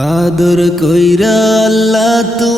আদর কইরা আল্লাহ তুমি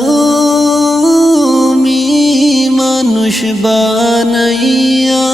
মানুষ বানাইয়া।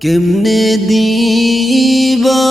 কেমনে দিবা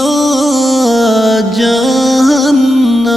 জাহান্নামে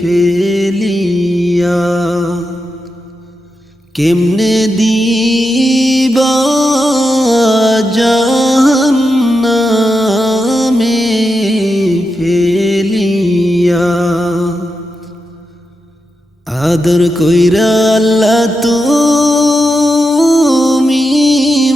ফেলিয়া? কেমনে দিবা আদর কইরা আল্লাহ তুমি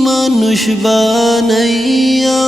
মানুষ বানাইয়া।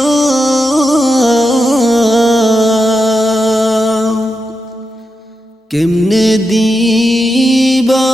কেমনে দিবা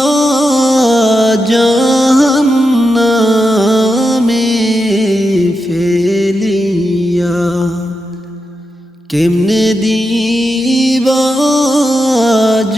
জাহান্নামে ফেলিয়া? কেমনে দিবা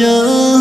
জাহান্নামে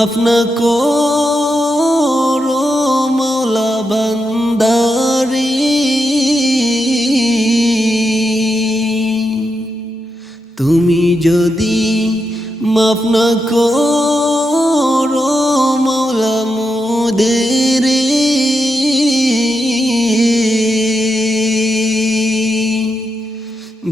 মাফ না করো মৌলা বান্দারি। তুমি যদি মাফ না করো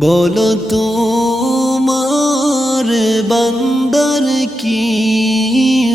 বল তোমার বন্দর কি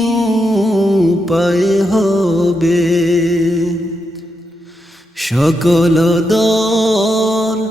উপায় হবে? সকল দল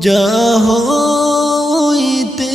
যা হইতে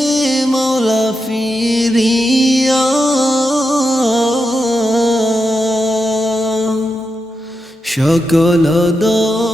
সকল দল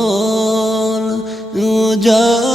যা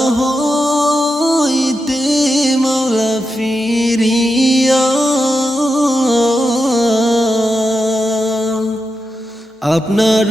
আপনার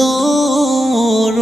দর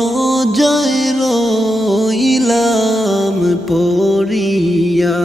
জয় রইলাম পড়িয়া।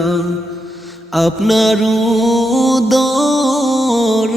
আপনার দর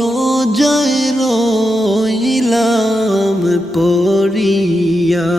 জয় রইলাম পড়িয়া।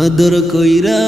আদর কইরা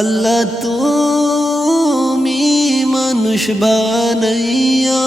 আল্লাহ তুমি মানুষ বানাইয়া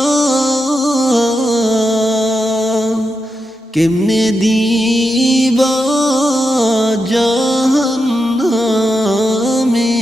কেমনে দিবা জাহান্নামে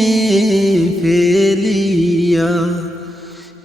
ফেলিয়া?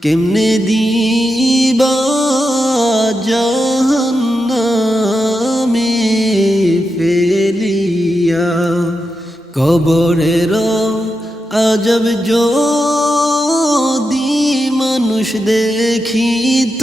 কেমনে দিবা জাহান্নামে ফেলিয়া? কবরের আজব যদি মানুষ দেখিত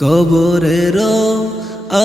কবরের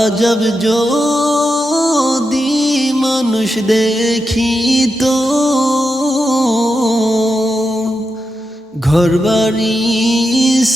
আজব যদি মানুষ দেখিত। ঘর বাড়ি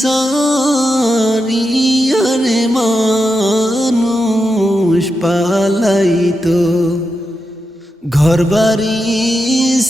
সারিয়ারে মানুষ পালাইতো। ঘর বাড়ি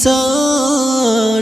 সারিয়ারে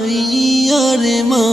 মানুষ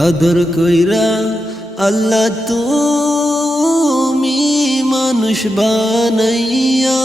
আদর কইরা আল্লাহ তুমি মানুষ বানাইয়া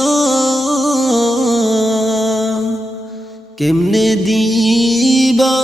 কেমনে দিবা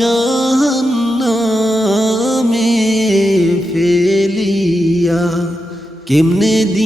জাহান্নামে ফেলিয়া কেমনে দিবা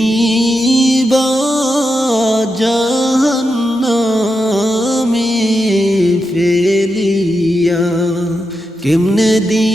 কেমনে দিবা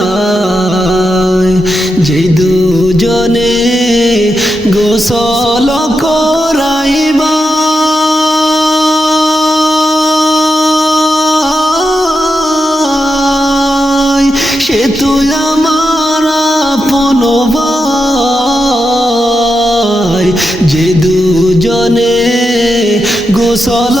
salam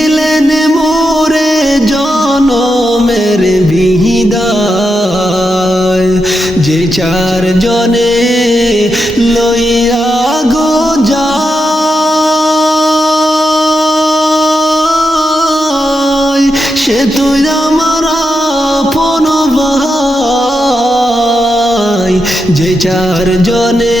যে চার জনে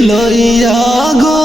লইয়া গো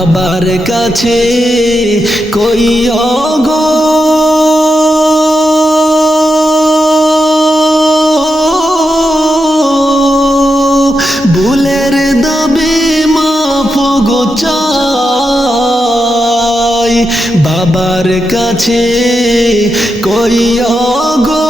বাবার কাছে কই গো ভুলের দাবি মা গো চাই বাবার কাছে কই গো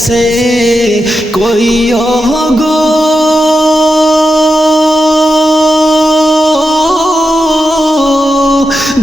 সে কইও গো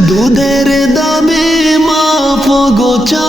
দুধের দামে মাপ গো চাই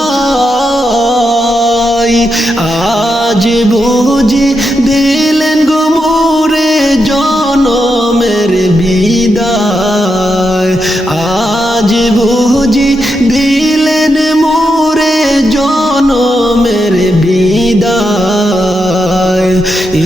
আজ বুঝি দে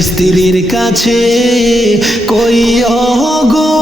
স্ত্রীর কাছে কই গো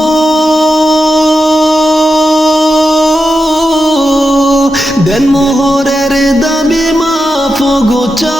দেন মোহরের দাবি মাপ গোচাই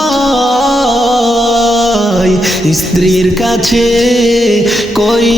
স্ত্রীর কাছে কই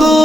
গো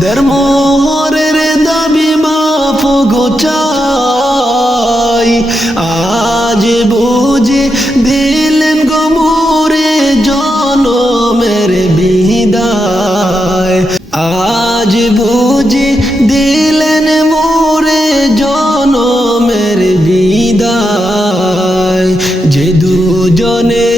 দেন মোহর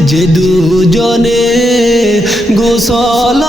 যে দুজনে গোসল